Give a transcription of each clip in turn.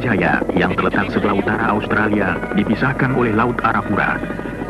Jaya yang terletak sebelah utara Australia dipisahkan oleh Laut Arafura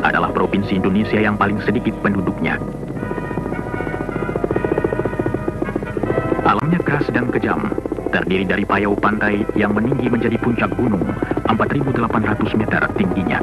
adalah provinsi Indonesia yang paling sedikit penduduknya. Alamnya keras dan kejam, terdiri dari payau pantai yang meninggi menjadi puncak gunung 4.800 meter tingginya.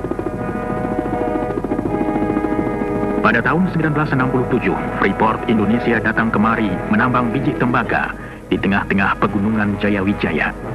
Pada tahun 1967, Freeport Indonesia datang kemari menambang biji tembaga di tengah-tengah pegunungan Jayawijaya.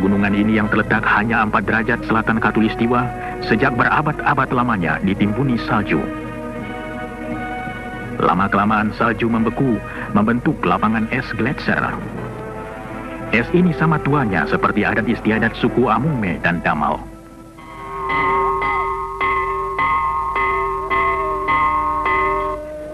Pegunungan ini yang terletak hanya 4 derajat selatan Katulistiwa sejak berabad-abad lamanya ditimbuni salju. Lama-kelamaan salju membeku, membentuk lapangan es gletser. Es ini sama tuanya seperti adat istiadat suku Amume dan Damal.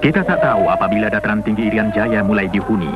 Kita tak tahu apabila dataran tinggi Irian Jaya mulai dihuni.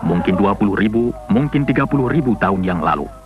Mungkin 20 ribu, mungkin 30 ribu tahun yang lalu.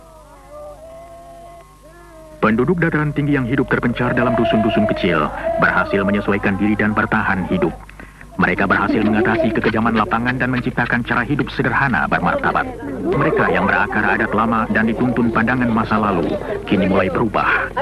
Penduduk dataran tinggi yang hidup terpencar dalam dusun-dusun kecil berhasil menyesuaikan diri dan bertahan hidup. Mereka berhasil mengatasi kekejaman lapangan dan menciptakan cara hidup sederhana bermartabat. Mereka yang berakar adat lama dan dituntun pandangan masa lalu, kini mulai berubah.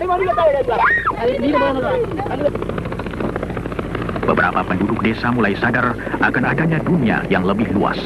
Beberapa penduduk desa mulai sadar akan adanya dunia yang lebih luas.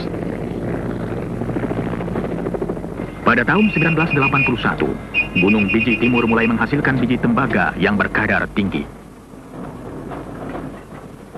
Pada tahun 1981, Gunung Biji Timur mulai menghasilkan biji tembaga yang berkadar tinggi.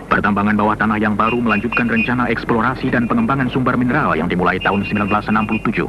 Pertambangan bawah tanah yang baru melanjutkan rencana eksplorasi dan pengembangan sumber mineral yang dimulai tahun 1967.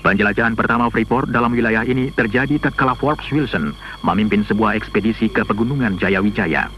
Penjelajahan pertama Freeport dalam wilayah ini terjadi tatkala Forbes Wilson memimpin sebuah ekspedisi ke pegunungan Jayawijaya.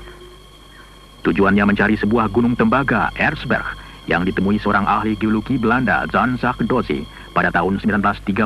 Tujuannya mencari sebuah gunung tembaga, Erzberg, yang ditemui seorang ahli geologi Belanda, Jan Dozi, pada tahun 1936.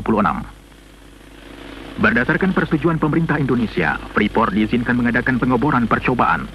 Berdasarkan persetujuan pemerintah Indonesia, Freeport diizinkan mengadakan pengeboran percobaan.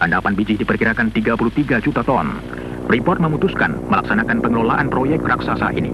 Endapan biji diperkirakan 33 juta ton. Freeport memutuskan melaksanakan pengelolaan proyek raksasa ini.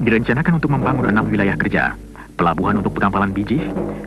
Direncanakan untuk membangun enam wilayah kerja, pelabuhan untuk pengampalan biji,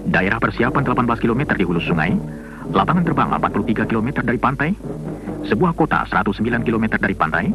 daerah persiapan 18 km di hulu sungai, lapangan terbang 43 km dari pantai, sebuah kota 109 km dari pantai,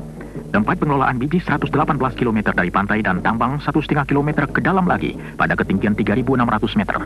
Tempat pengelolaan biji 118 km dari pantai dan tambang 1,5 km ke dalam lagi pada ketinggian 3.600 meter.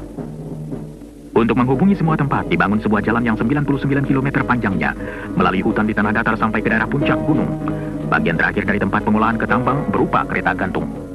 Untuk menghubungi semua tempat, dibangun sebuah jalan yang 99 km panjangnya, melalui hutan di tanah datar sampai ke daerah puncak gunung. Bagian terakhir dari tempat pengolahan ke tambang berupa kereta gantung.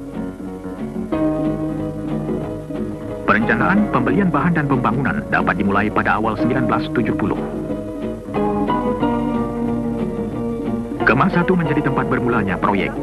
Perencanaan, pembelian bahan dan pembangunan dapat dimulai pada awal 1970. Kemah satu menjadi tempat bermulanya proyek.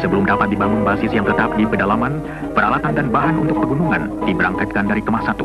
Sebelum dapat dibangun basis yang tetap di pedalaman, peralatan dan bahan untuk pegunungan diberangkatkan dari Kemah satu.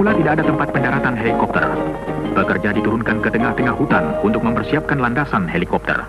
Mula-mula tidak ada tempat pendaratan helikopter. Pekerja diturunkan ke tengah-tengah hutan untuk mempersiapkan landasan helikopter.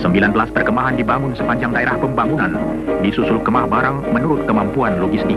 Sembilan belas perkemahan dibangun sepanjang daerah pembangunan, disusul kemah barang menurut kemampuan logistik.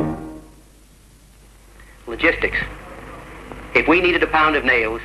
Logistics. If we needed a pound of nails,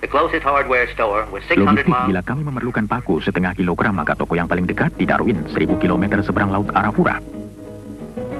the closest hardware store was 600 Logistik miles. bila kami memerlukan paku setengah kilogram maka toko yang paling dekat di Darwin, 1000 km seberang laut Arafura.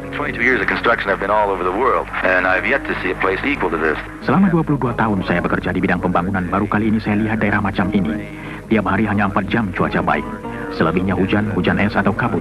In 22 years of construction, I've been all over the world, and I've yet to see a place equal to this. Selama 22 tahun saya bekerja di bidang pembangunan, baru kali ini saya lihat daerah macam ini. Tiap hari hanya 4 jam cuaca baik. Selebihnya hujan, hujan es atau kabut.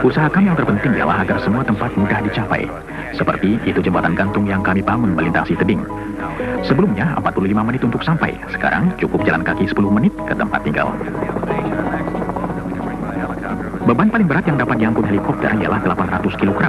Usaha kami yang terpenting ialah agar semua tempat mudah dicapai. Seperti itu jembatan gantung yang kami bangun melintasi tebing. Sebelumnya 45 menit untuk sampai. Sekarang cukup jalan kaki 10 menit ke tempat tinggal. Beban paling berat yang dapat diangkut helikopter ialah 800 kg.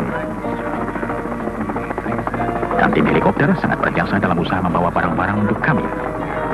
Dan tim helikopter sangat berjasa dalam usaha membawa barang-barang untuk kami.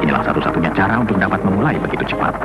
Inilah satu-satunya cara untuk dapat memulai begitu cepat.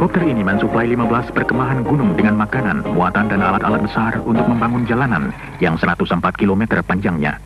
Helikopter ini mensuplai 15 perkemahan gunung dengan makanan, muatan dan alat-alat besar untuk membangun jalanan yang 104 km panjangnya.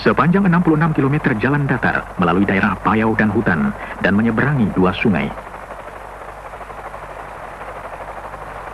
Sepanjang 66 km jalan datar melalui daerah payau dan hutan dan menyeberangi dua sungai.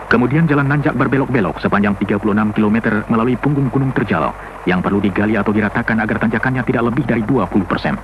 Kemudian jalan nanjak berbelok-belok sepanjang 36 km melalui punggung gunung terjal yang perlu digali atau diratakan agar tanjakannya tidak lebih dari 20 persen.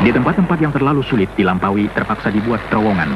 Di tempat-tempat yang terlalu sulit dilampaui terpaksa dibuat terowongan.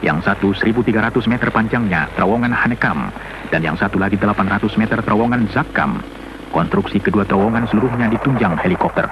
Yang satu 1300 meter panjangnya terowongan Hanekam dan yang satu lagi 800 meter terowongan Zakam. Konstruksi kedua terowongan seluruhnya ditunjang helikopter.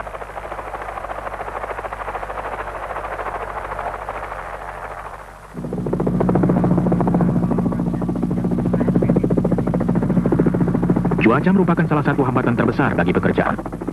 Cuaca merupakan salah satu hambatan terbesar bagi pekerjaan.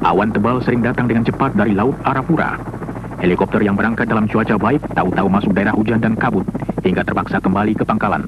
Awan tebal sering datang dengan cepat dari Laut Arafura. Helikopter yang berangkat dalam cuaca baik tahu-tahu masuk daerah hujan dan kabut hingga terpaksa kembali ke pangkalan.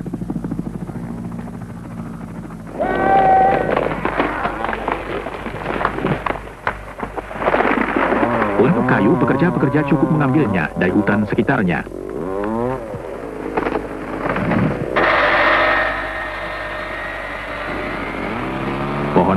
Untuk kayu, pekerja-pekerja cukup mengambilnya dari hutan sekitarnya.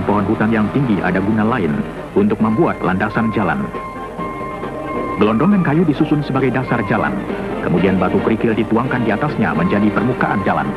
Pohon-pohon hutan yang tinggi ada guna lain untuk membuat landasan jalan. Gelondongan kayu disusun sebagai dasar jalan, kemudian batu kerikil dituangkan di atasnya menjadi permukaan jalan.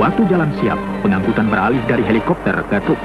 Waktu jalan siap, pengangkutan beralih dari helikopter ke truk.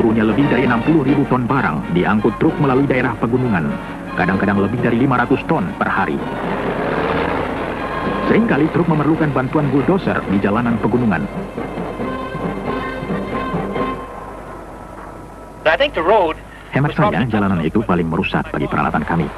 Seluruhnya lebih dari 60 ribu ton barang diangkut truk melalui daerah pegunungan, kadang-kadang lebih dari 500 ton per hari. Seringkali truk memerlukan bantuan bulldozer di jalanan pegunungan. I think the road Hemat saya, jalanan itu paling merusak bagi peralatan kami.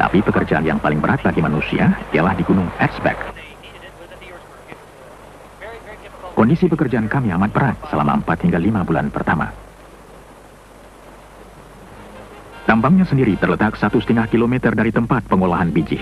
Tapi pekerjaan yang paling berat bagi manusia ialah di Gunung Erzberg. Kondisi pekerjaan kami amat berat selama 4 hingga 5 bulan pertama. Tambangnya sendiri terletak satu setengah kilometer dari tempat pengolahan biji.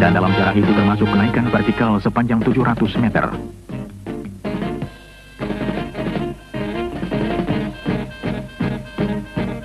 Dan dalam jarak itu termasuk kenaikan vertikal sepanjang 700 meter.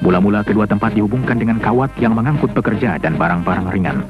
Mula-mula kedua tempat dihubungkan dengan kawat yang mengangkut pekerja dan barang-barang ringan.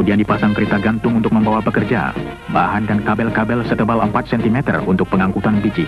Kemudian dipasang kereta gantung untuk membawa pekerja, bahan dan kabel-kabel setebal 4 cm untuk pengangkutan biji.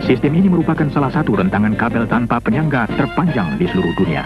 Sistem ini merupakan salah satu rentangan kabel tanpa penyangga terpanjang di seluruh dunia.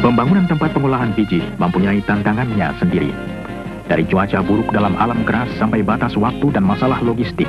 Pembangunan tempat pengolahan biji mempunyai tantangannya sendiri dari cuaca buruk dalam alam keras sampai batas waktu dan masalah logistik.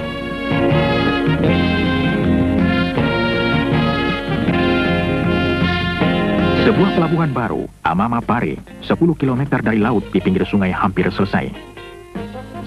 Sebuah pelabuhan baru, Amama Pare, 10 km dari laut di pinggir sungai hampir selesai.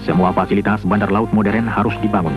Semua fasilitas bandar laut modern harus dibangun,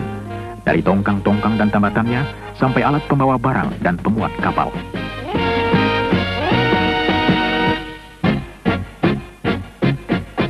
dari tongkang-tongkang dan tambatannya sampai alat pembawa barang dan pemuat kapal.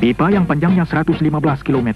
Pipa yang panjangnya 115 km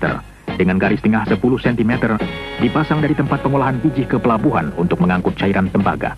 dengan garis tengah 10 cm dipasang dari tempat pengolahan biji ke pelabuhan untuk mengangkut cairan tembaga.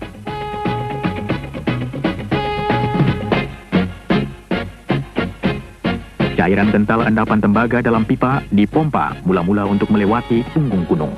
Cairan kental endapan tembaga dalam pipa dipompa mula-mula untuk melewati punggung gunung.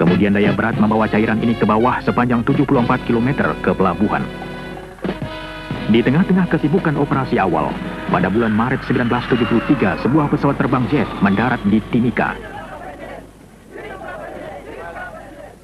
Kemudian daya berat membawa cairan ini ke bawah sepanjang 74 km ke pelabuhan. Di tengah-tengah kesibukan operasi awal, pada bulan Maret 1973, sebuah pesawat terbang jet mendarat di Timika.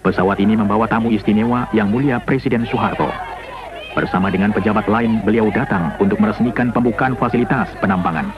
Pesawat ini membawa tamu istimewa yang mulia Presiden Soeharto. Bersama dengan pejabat lain, beliau datang untuk meresmikan pembukaan fasilitas penambangan.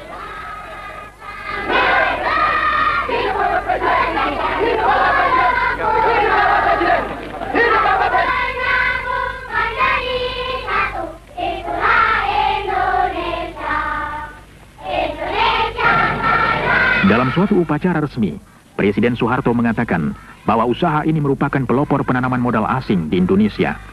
Suatu upacara resmi, Presiden Soeharto mengatakan bahwa usaha ini merupakan pelopor penanaman modal asing di Indonesia.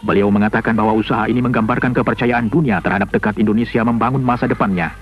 Beliau mengatakan bahwa usaha ini menggambarkan kepercayaan dunia terhadap tekad Indonesia membangun masa depannya.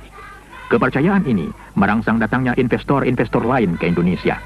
Kepercayaan ini merangsang datangnya investor-investor lain ke Indonesia.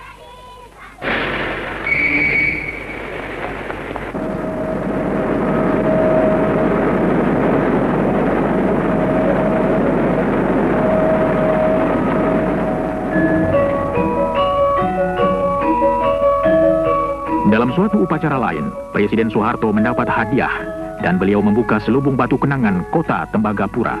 Upacara lain, Presiden Soeharto mendapat hadiah dan beliau membuka selubung batu kenangan kota Tembagapura.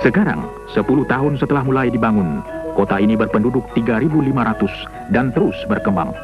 Sekarang, 10 tahun setelah mulai dibangun, kota ini berpenduduk 3.500 dan terus berkembang.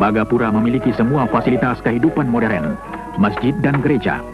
Tembagapura memiliki semua fasilitas kehidupan modern, masjid dan gereja,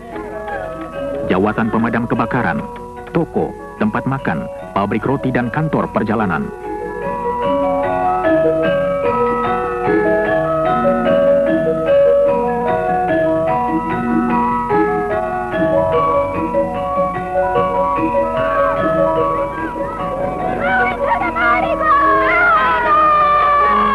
jawatan pemadam kebakaran, toko, tempat makan, pabrik roti dan kantor perjalanan.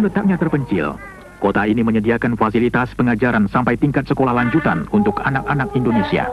Walaupun letaknya terpencil, kota ini menyediakan fasilitas pengajaran sampai tingkat sekolah lanjutan untuk anak-anak Indonesia.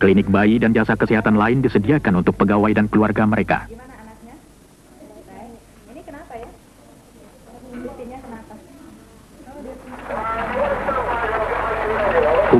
Klinik bayi dan jasa kesehatan lain disediakan untuk pegawai dan keluarga mereka.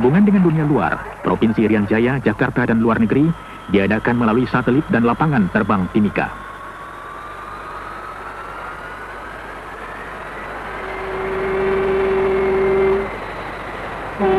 Hubungan dengan dunia luar, Provinsi Irian Jaya, Jakarta, dan luar negeri diadakan melalui satelit dan lapangan terbang Timika.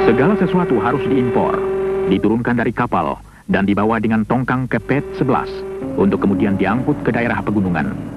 Segala sesuatu harus diimpor, diturunkan dari kapal, dan dibawa dengan tongkang kepet 11 untuk kemudian diangkut ke daerah pegunungan.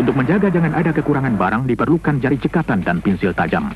Untuk menjaga jangan ada kekurangan barang diperlukan jari cekatan dan pensil tajam.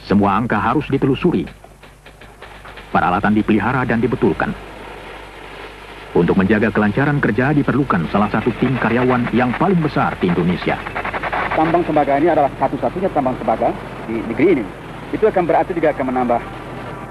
Semua angka harus ditelusuri. Peralatan dipelihara dan dibetulkan. Untuk menjaga kelancaran kerja diperlukan salah satu tim karyawan yang paling besar di Indonesia. tambang tembaga ini adalah satu-satunya tambang tembaga di negeri ini. Itu akan berarti juga akan menambah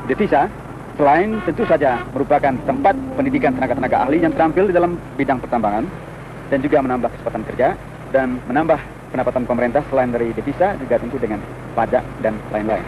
devisa, selain tentu saja merupakan tempat pendidikan tenaga-tenaga ahli yang terampil di dalam bidang pertambangan, dan juga menambah kesempatan kerja, dan menambah pendapatan pemerintah selain dari devisa, juga tentu dengan pajak dan lain-lain.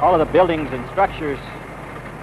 All of the buildings and structures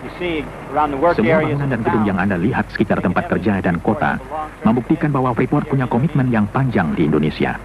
you see around the work Semua areas bangunan dan the gedung yang Anda lihat sekitar tempat kerja dan kota membuktikan bahwa Freeport punya komitmen yang panjang di Indonesia.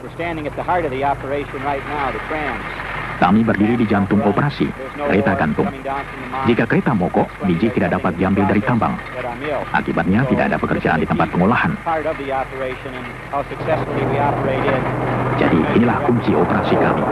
We're standing at the heart of the operation right now, the trams. Kami berdiri di jantung operasi, kereta gantung. Jika kereta mogok, biji tidak dapat diambil dari tambang. Akibatnya tidak ada pekerjaan di tempat pengolahan. Jadi inilah kunci operasi kami.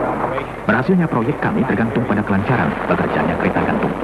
Berhasilnya proyek kami tergantung pada kelancaran bekerjanya kereta gantung.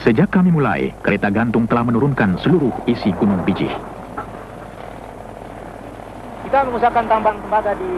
Sejak kami mulai, kereta gantung telah menurunkan seluruh isi gunung biji. Kita mengusahakan tambang tembaga di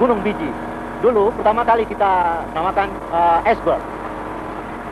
Gunung Biji. Dulu pertama kali kita namakan uh, iceberg.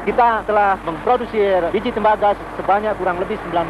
Kita telah memproduksi biji tembaga sebanyak kurang lebih 19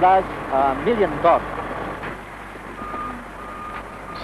uh, million ton.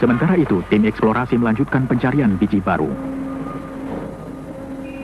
Sementara itu, tim eksplorasi melanjutkan pencarian biji baru.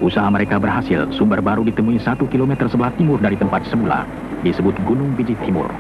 Usaha mereka berhasil, sumber baru ditemui satu kilometer sebelah timur dari tempat semula, disebut Gunung Biji Timur.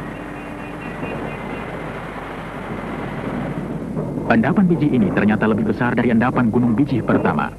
Endapan biji ini ternyata lebih besar dari endapan Gunung Biji pertama.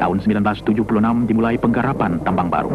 Tahun 1976 dimulai penggarapan tambang baru.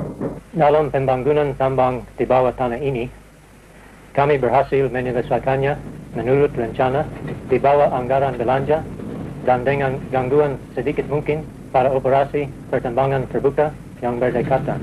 Dalam pembangunan tambang di bawah tanah ini, kami berhasil menyelesaikannya menurut rencana di bawah anggaran belanja dan dengan gangguan sedikit mungkin pada operasi pertambangan terbuka yang berdekatan.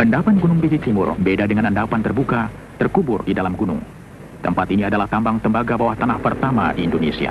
Endapan Gunung Biji Timur beda dengan endapan terbuka terkubur di dalam gunung. Tempat ini adalah tambang tembaga bawah tanah pertama di Indonesia.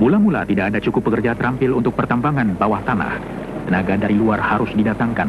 Mula-mula tidak ada cukup pekerja terampil untuk pertambangan bawah tanah. Tenaga dari luar harus didatangkan.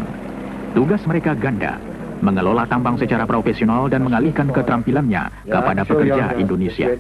Tugas mereka ganda, mengelola tambang secara profesional dan mengalihkan keterampilannya kepada pekerja Indonesia.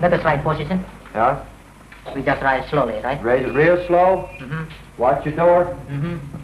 That is right position. Yeah. We just ride slowly, right? Raise it real slow. Mm-hmm. Watch your door. Mm-hmm. Silakan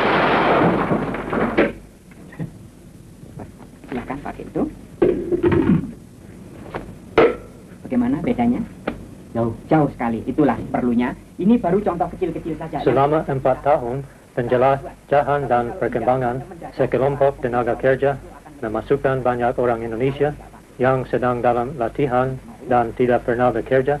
Jauh, jauh sekali. Itulah perlunya. Ini baru contoh kecil-kecil saja. ya. Selama empat tahun, penjelajahan dan perkembangan sekelompok tenaga kerja memasukkan banyak orang Indonesia yang sedang dalam latihan dan tidak pernah bekerja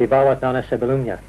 di bawah tanah sebelumnya.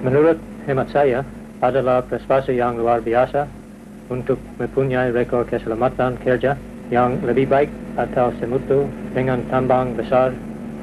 Menurut hemat saya, adalah prestasi yang luar biasa untuk mempunyai rekor keselamatan kerja yang lebih baik atau semutu dengan tambang besar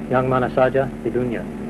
yang mana saja di dunia.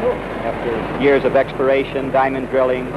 After years of exploration, diamond drilling,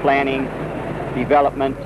planning, development,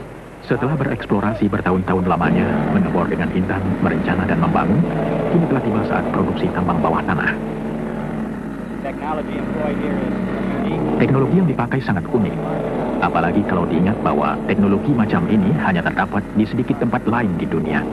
Setelah bereksplorasi bertahun-tahun lamanya, mengebor dengan intan, merencana dan membangun, kini telah tiba saat produksi tambang bawah tanah. Teknologi yang dipakai sangat unik. Apalagi kalau diingat bahwa teknologi macam ini hanya terdapat di sedikit tempat lain di dunia.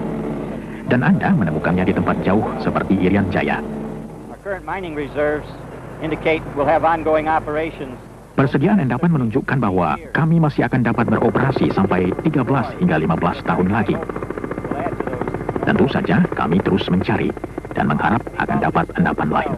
Dan Anda menemukannya di tempat jauh seperti Irian Jaya. Our current mining reserves indicate we'll have ongoing operations Persediaan endapan menunjukkan bahwa kami masih akan dapat beroperasi sampai 13 hingga 15 tahun lagi. Tentu saja kami terus mencari dan mengharap akan dapat endapan lain.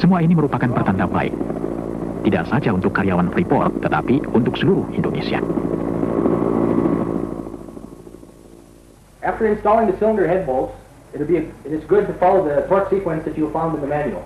Semua ini merupakan pertanda baik. Tidak saja untuk karyawan Freeport, tetapi untuk seluruh Indonesia. After installing the cylinder head bolts, it'll be it is good to follow the torque sequence that you found in the manual.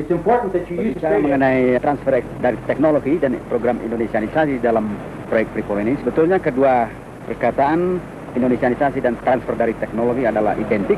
It's important that you use Bicara mengenai transfer dari teknologi dan program Indonesianisasi dalam proyek Freeport ini, sebetulnya kedua perkataan Indonesianisasi dan transfer dari teknologi adalah identik.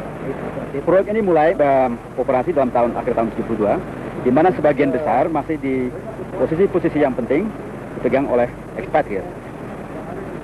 Proyek ini mulai beroperasi dalam tahun akhir tahun 72, di mana sebagian besar masih di posisi-posisi yang penting dipegang oleh expatriate.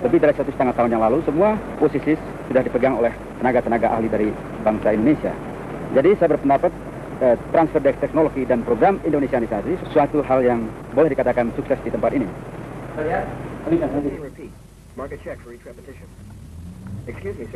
Lebih dari satu setengah tahun yang lalu, semua posisi sudah dipegang oleh tenaga-tenaga ahli dari bangsa Indonesia. Jadi saya berpendapat eh, transfer teknologi dan program Indonesianisasi suatu hal yang boleh dikatakan sukses di tempat ini.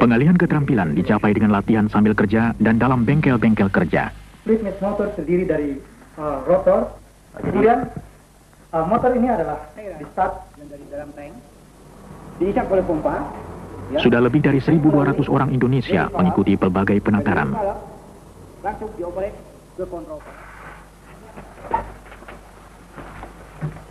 Pengalihan keterampilan dicapai dengan latihan sambil kerja dan dalam bengkel-bengkel kerja. Split motor terdiri dari uh, rotor, kemudian uh, motor ini adalah di start dan dari dalam tank. Diisap oleh pompa, Sudah lebih dari 1.200 orang Indonesia mengikuti pelbagai penataran. Langsung dioperate ke kontrol.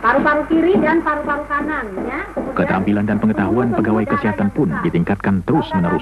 Paru-paru kiri dan paru-paru kanan ya. Kemudian Keterampilan dan pengetahuan pegawai kesehatan pun ditingkatkan terus-menerus.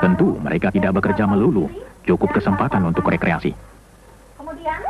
Tentu mereka tidak bekerja melulu, cukup kesempatan untuk rekreasi. Kemudian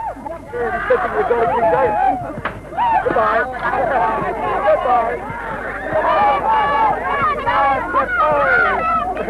Oh,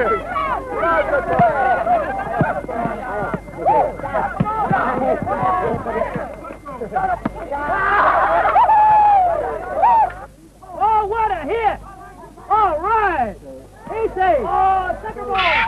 what a hit! All right! Easy! Oh, second ball!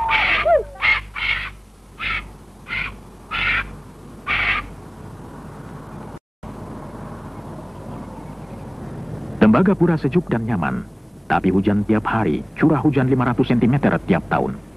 Tembagapura sejuk dan nyaman, tapi hujan tiap hari, curah hujan 500 cm tiap tahun.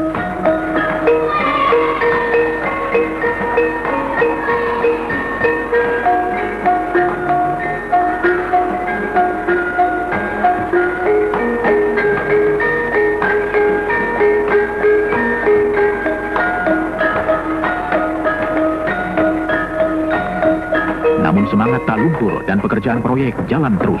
Semangat tak luntur dan pekerjaan proyek jalan terus.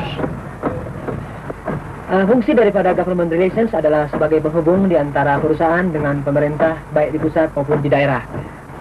Uh, fungsi daripada government relations adalah sebagai penghubung di antara perusahaan dengan pemerintah baik di pusat maupun di daerah.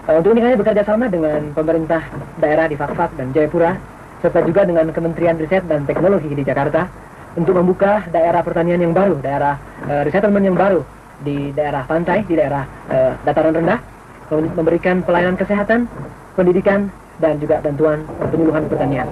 Uh, untuk ini kami bekerja sama dengan pemerintah daerah di Fakfak dan Jayapura, serta juga dengan Kementerian Riset dan Teknologi di Jakarta untuk membuka daerah pertanian yang baru, daerah uh, resettlement yang baru di daerah pantai, di daerah uh, dataran rendah, memberikan pelayanan kesehatan, pendidikan, dan juga bantuan penyuluhan pertanian.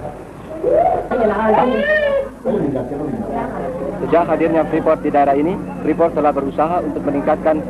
Sejak hadirnya Freeport di daerah ini, Freeport telah berusaha untuk meningkatkan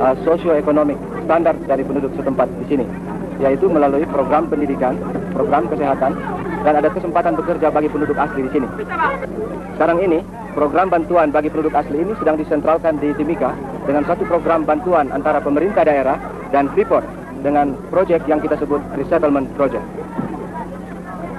uh, sosioekonomik standar dari penduduk setempat di sini, yaitu melalui program pendidikan, program kesehatan, dan ada kesempatan bekerja bagi penduduk asli di sini. Sekarang ini, program bantuan bagi penduduk asli ini sedang disentralkan di Timika dengan satu program bantuan antara pemerintah daerah dan Freeport dengan proyek yang kita sebut Resettlement Project.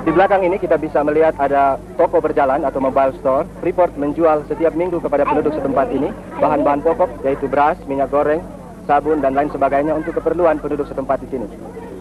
Di belakang ini kita bisa melihat ada toko berjalan atau mobile store. Freeport menjual setiap minggu kepada penduduk setempat ini bahan-bahan pokok yaitu beras, minyak goreng, sabun dan lain sebagainya untuk keperluan penduduk setempat di sini.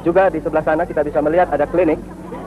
Juga di sebelah sana kita bisa melihat ada klinik.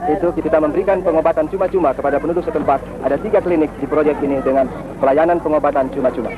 Itu kita memberikan pengobatan cuma-cuma kepada penduduk setempat. Ada tiga klinik di proyek ini dengan pelayanan pengobatan cuma-cuma.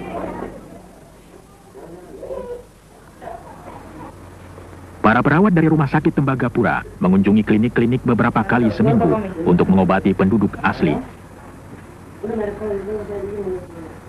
Para perawat dari Rumah Sakit Tembagapura mengunjungi klinik-klinik beberapa kali seminggu untuk mengobati penduduk asli.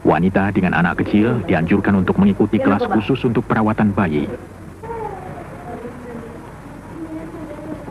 Wanita dengan anak kecil dianjurkan untuk mengikuti kelas khusus untuk perawatan bayi.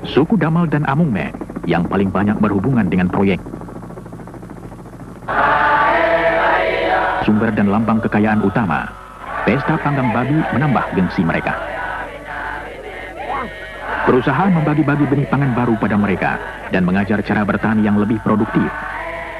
Suku Damal dan Amungme yang paling banyak berhubungan dengan proyek. Sumber dan lambang kekayaan utama, pesta panggang babi menambah gengsi mereka. Perusahaan membagi-bagi benih pangan baru pada mereka dan mengajar cara bertani yang lebih produktif.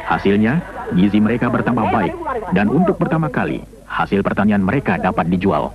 Hasilnya, gizi mereka bertambah baik dan untuk pertama kali, hasil pertanian mereka dapat dijual.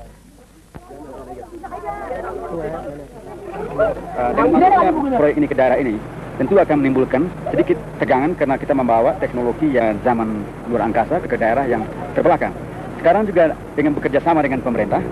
Dengan proyek ini ke daerah ini, tentu akan menimbulkan sedikit tegangan karena kita membawa teknologi ya zaman luar angkasa ke daerah yang terbelakang. Sekarang juga dengan bekerja sama dengan pemerintah,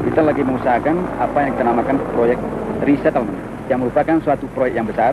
kita lagi mengusahakan apa yang kita namakan proyek resettlement yang merupakan suatu proyek yang besar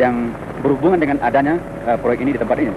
yang berhubungan dengan adanya uh, proyek ini di tempat ini.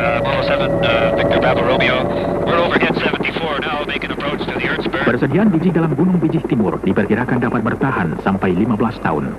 Uh, Model 7, uh, Victor Bravo Romeo. We're overhead 74 now, making approach to the Earthsburg. Persediaan biji dalam Gunung Bijih Timur diperkirakan dapat bertahan sampai 15 tahun.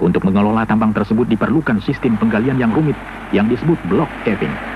Untuk mengelola tambang tersebut diperlukan sistem penggalian yang rumit yang disebut block caving.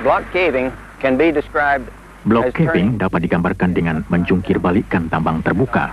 Block caving can be described Block caving dapat digambarkan dengan mencungkir balikkan tambang terbuka,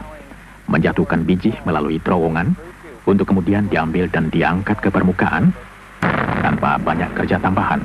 menjatuhkan biji melalui terowongan, untuk kemudian diambil dan diangkat ke permukaan tanpa banyak kerja tambahan.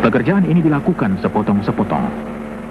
Pekerjaan ini dilakukan sepotong-sepotong.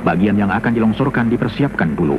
Bagian yang akan dilongsorkan dipersiapkan dulu.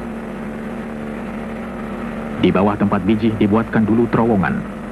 Di bawah tempat biji dibuatkan dulu terowongan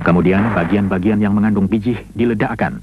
Kemudian bagian-bagian yang mengandung biji diledakkan.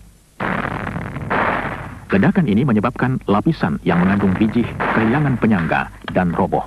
Ledakan ini menyebabkan lapisan yang mengandung biji kehilangan penyangga dan roboh.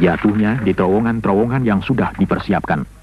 Jatuhnya di terowongan-terowongan yang sudah dipersiapkan.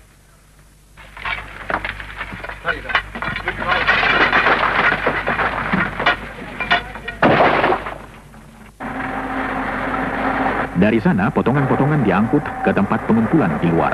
Dari sana, potongan-potongan diangkut ke tempat pengumpulan di luar.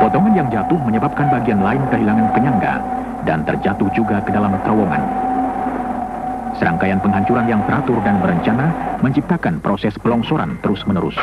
Potongan yang jatuh menyebabkan bagian lain kehilangan penyangga dan terjatuh juga ke dalam terowongan. Serangkaian penghancuran yang teratur dan berencana menciptakan proses pelongsoran terus-menerus.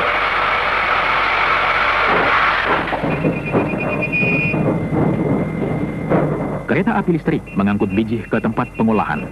Kereta api listrik mengangkut biji ke tempat pengolahan.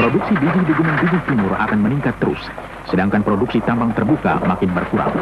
Produksi biji di Gunung Biji Timur akan meningkat terus, sedangkan produksi tambang terbuka makin berkurang.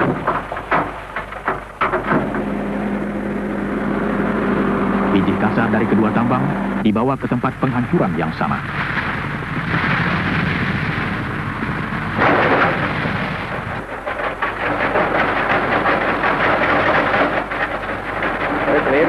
Biji kasar dari kedua tambang dibawa ke tempat penghancuran yang sama.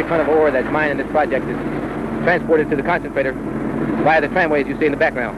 Ton of ore that's mined in this project is transported to the concentrator via the tramways you see in the background.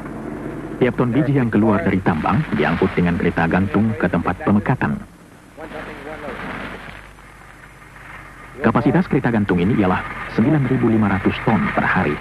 Tiap ton biji yang keluar dari tambang diangkut dengan kereta gantung ke tempat pemekatan. Kapasitas kereta gantung ini ialah 9.500 ton per hari.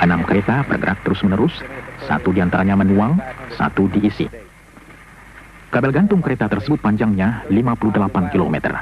Enam kereta bergerak terus-menerus, satu di antaranya menuang, satu diisi. Kabel gantung kereta tersebut panjangnya 58 km.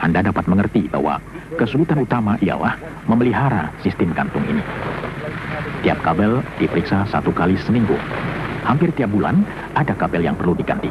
Anda dapat mengerti bahwa kesulitan utama ialah memelihara sistem gantung ini. Tiap kabel diperiksa satu kali seminggu. Hampir tiap bulan ada kabel yang perlu diganti.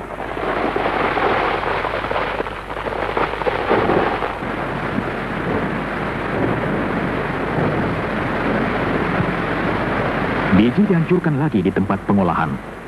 Biji dihancurkan lagi di tempat pengolahan.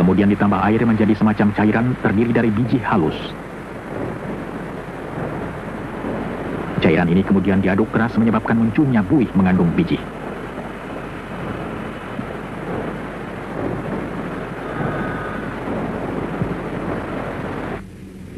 Kemudian ditambah air menjadi semacam cairan terdiri dari biji halus. Cairan ini kemudian diaduk keras menyebabkan munculnya buih mengandung biji.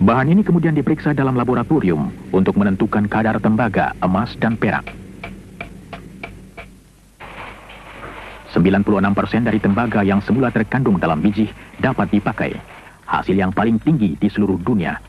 Bahan ini kemudian diperiksa dalam laboratorium untuk menentukan kadar tembaga, emas, dan perak. 96% dari tembaga yang semula terkandung dalam biji dapat dipakai. Hasil yang paling tinggi di seluruh dunia.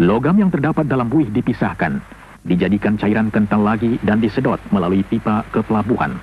Logam yang terdapat dalam buih dipisahkan, dijadikan cairan kental lagi dan disedot melalui pipa ke pelabuhan.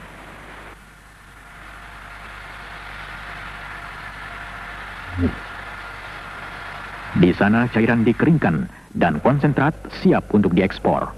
Di sana cairan dikeringkan dan konsentrat siap untuk diekspor.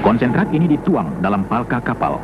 Konsentrat ini dituang dalam palka kapal.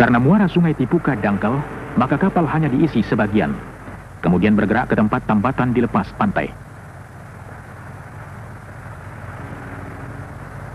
Karena muara sungai Tipuka dangkal, maka kapal hanya diisi sebagian. Kemudian bergerak ke tempat tambatan di lepas pantai.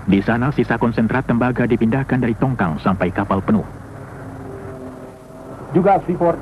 Di sana sisa konsentrat tembaga dipindahkan dari tongkang sampai kapal penuh. Juga Freeport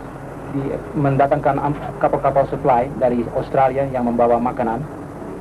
di, mendatangkan kapal-kapal supply dari Australia yang membawa makanan,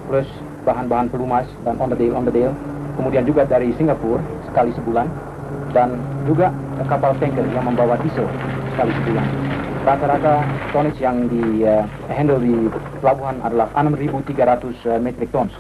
plus bahan-bahan pelumas dan onderdil-onderdil. Kemudian juga dari Singapura sekali sebulan, dan juga kapal tanker yang membawa diesel sekali sebulan. Rata-rata tonnage yang di uh, handle di pelabuhan adalah 6.300 uh, metric tons.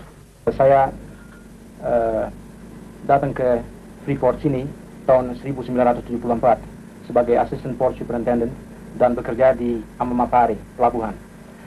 Saya uh, datang ke Freeport sini tahun 1974 sebagai Assistant Port Superintendent dan bekerja di Amamapari, pelabuhan.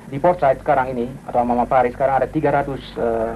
Di Port Side sekarang ini, atau Amamapari, sekarang ada 300 uh,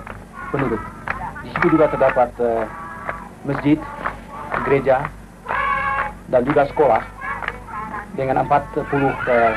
penduduk. Di situ juga terdapat uh, masjid, gereja, dan juga sekolah dengan 40 uh,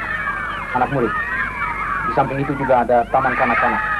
anak murid. Di samping itu juga ada taman kanak-kanak.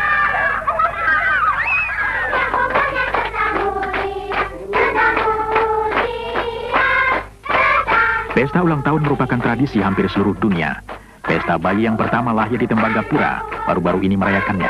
Pesta ulang tahun merupakan tradisi hampir seluruh dunia. Pesta bayi yang pertama lahir di Tembagapura baru-baru ini merayakannya.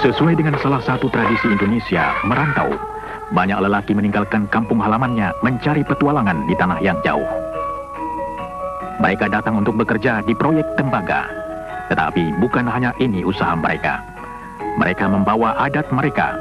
Sesuai dengan salah satu tradisi Indonesia, merantau, banyak lelaki meninggalkan kampung halamannya mencari petualangan di tanah yang jauh. Mereka datang untuk bekerja di proyek tembaga. Tetapi bukan hanya ini usaha mereka. Mereka membawa adat mereka,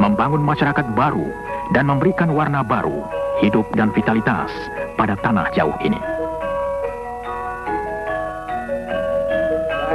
membangun masyarakat baru, dan memberikan warna baru hidup dan vitalitas pada tanah jauh ini.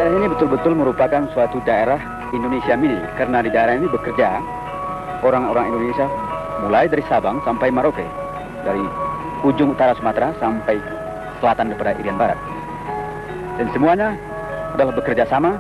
Ini betul-betul merupakan suatu daerah Indonesia mini karena di daerah ini bekerja orang-orang Indonesia mulai dari Sabang sampai Merauke, dari ujung utara Sumatera sampai selatan daripada Irian Barat. Dan semuanya adalah bekerja sama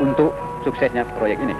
untuk suksesnya proyek ini.